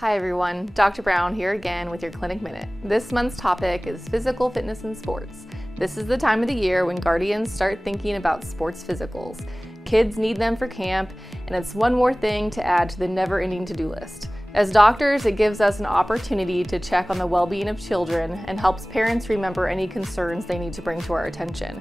Hi everyone, Dr. Brown here again with your Clinic Minute. This month's topic is physical fitness and sports. This is the time of the year when guardians start thinking about sports physicals. Kids need them for camp, and it's one more thing to add to the never-ending to-do list. As doctors, it gives us an opportunity to check on the well-being of children and helps parents remember any concerns they need to bring to our attention.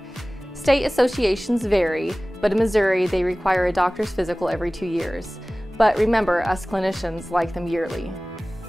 State associations vary, but in Missouri, they require a doctor's physical every two years. But remember, us clinicians like them yearly.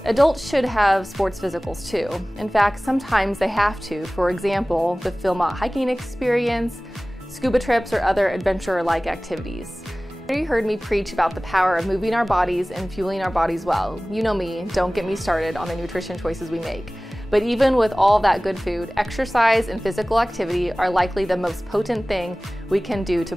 Adults should have sports physicals too. In fact, sometimes they have to. For example, the Philmont hiking experience, scuba trips, or other adventure-like activities. You heard me preach about the power of moving our bodies and fueling our bodies well. You know me, don't get me started on the nutrition choices we make. But even with all that good food, exercise and physical activity are likely the most potent thing we can do to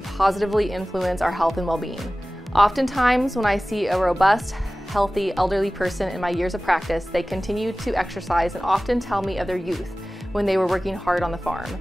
positively influence our health and well-being. Oftentimes, when I see a robust, healthy elderly person in my years of practice, they continue to exercise and often tell me of their youth when they were working hard on the farm.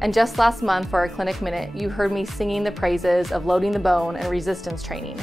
And just last month for our Clinic Minute, you heard me singing the praises of loading the bone and resistance training.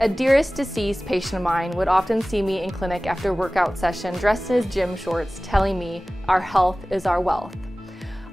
A dearest deceased patient of mine would often see me in clinic after workout session dressed in his gym shorts telling me our health is our wealth.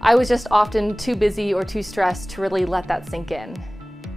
I was just often too busy or too stressed to really let that sink in.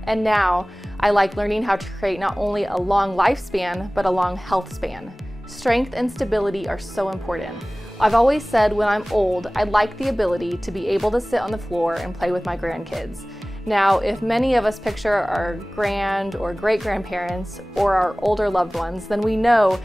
And now I like learning how to create not only a long lifespan, but a long health span. Strength and stability are so important. I've always said when I'm old, I'd like the ability to be able to sit on the floor and play with my grandkids. Now, if many of us picture our grand or great grandparents or our older loved ones, then we know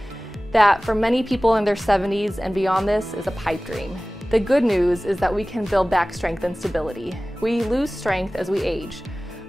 that for many people in their 70s and beyond this is a pipe dream. The good news is that we can build back strength and stability. We lose strength as we age.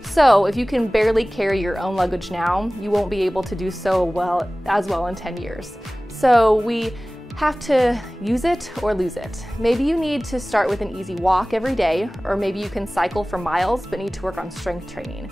So if you can barely carry your own luggage now, you won't be able to do so well as well in 10 years. So we have to use it or lose it. Maybe you need to start with an easy walk every day, or maybe you can cycle for miles but need to work on strength training.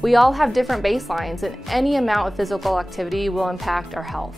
We all have different baselines and any amount of physical activity will impact our health.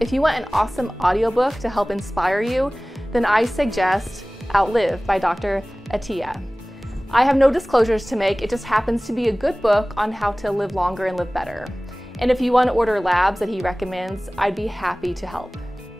If you want an awesome audiobook to help inspire you, then I suggest Outlive by Dr. Attia. I have no disclosures to make, it just happens to be a good book on how to live longer and live better. And if you want to order labs that he recommends, I'd be happy to help.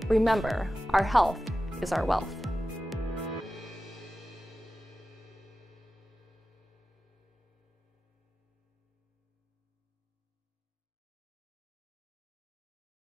Remember, our health is our wealth.